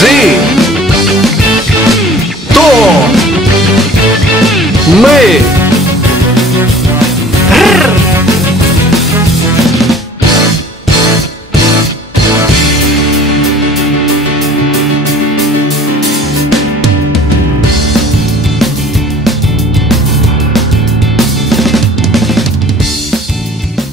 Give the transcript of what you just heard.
Sí. To. Me.